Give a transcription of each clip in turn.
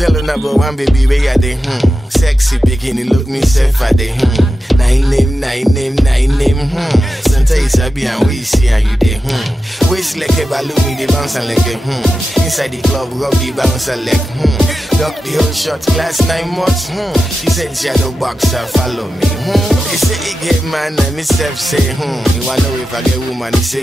number one baby, where you dey? Hmm. Sexy bikini, look me self at the hmm. Nine name, nine name, nine name, hmm. Sometimes I be and we see how you dey. Hmm. Waist like a balloon, me the bounce and like a hmm. Inside the club, rub the bouncer like hmm. Duck the whole shot, class nine months. Hmm. She said Shadowboxer, follow me. Hmm. He say he get man and me step say hmm. You wanna know if I get woman, he say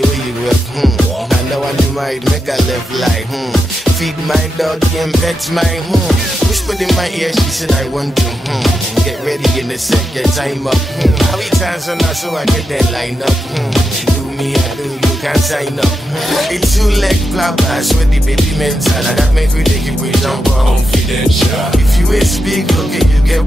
where you work. Hmm. And I want to married, make a left like hmm. Feed my dog and pet my hmm. Whispered in my ear, she said I want to hmm. Get ready in a second, time up. Hmm. How many times on so I get that line up? Hmm. Do me, I do you can sign up. Hmm. It's two leg flappers with the baby mental. And that make we take it we jump. Confidential, If you is big, okay, you get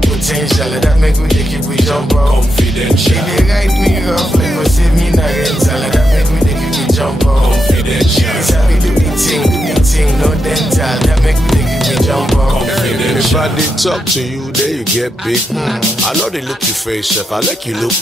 potential. That make we take it we jump confidential, no dental. That make me it we jump up. If I did talk to you, then you get big. I know they look your face, up, I like you look.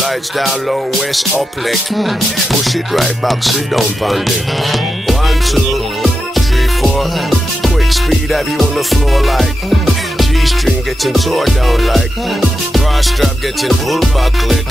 Lights down low, west up leg. Push it right back, sit down, it. One, two, three, four. Quick speed, have you on the floor like G string getting tore down like bra strap getting pulled back like.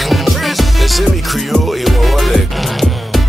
They say me Creole, he leg.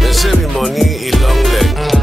They say me money, he long leg.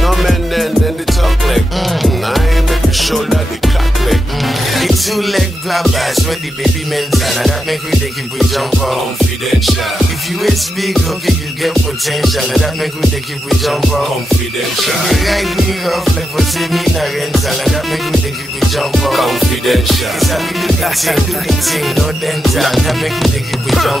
No men then, then they talk like. Mm, I ain't make you shoulder the cock leg. Mm. The two leg blabbers with the baby mental. And that make we take it we jump up. confidential, If you is big, okay, you get potential. And that make we take it we jump up. confidential, They ride me rough like for save me na rental. And that make we take it we jump up. confidential, It's how we do thing, the thing, no dental. And that make we take it we jump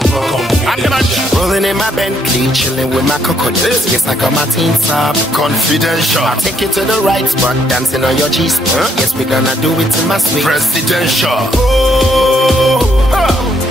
up. confidential. In my Bentley, chilling with my coconuts. Yes, I got my teens up, confidential. I take it to the right spot, dancing on your G spot. Yes, we gonna do it in my suite. Presidential. Oh, huh.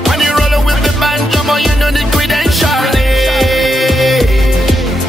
when you rolling with the banjo, boy, you know the credential.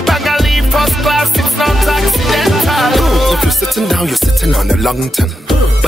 Bag a leave first class, it's not accidental. If you're sitting down, you're sitting on a long ton.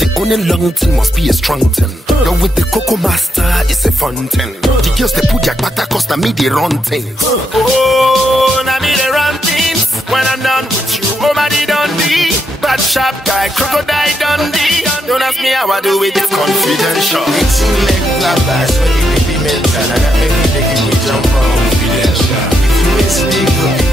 The only long ton must be a strong ton. Now with the Kokomaster, it's a fun thing. The girls they put their back cause na me they run things. Oh, na me they run things. When I'm done with you, oh my be. Bad sharp guy, crocodile Dundee. Don't ask me how I do it, it's confidential.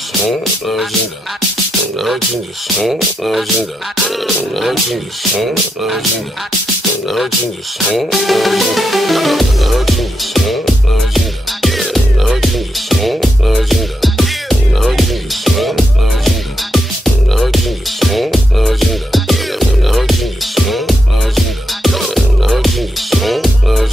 Nudging this, huh? Nudging that. Nudging this, huh? Nudging that. Nudging this, huh? Nudging that. Nudging this, huh? Nudging this, huh?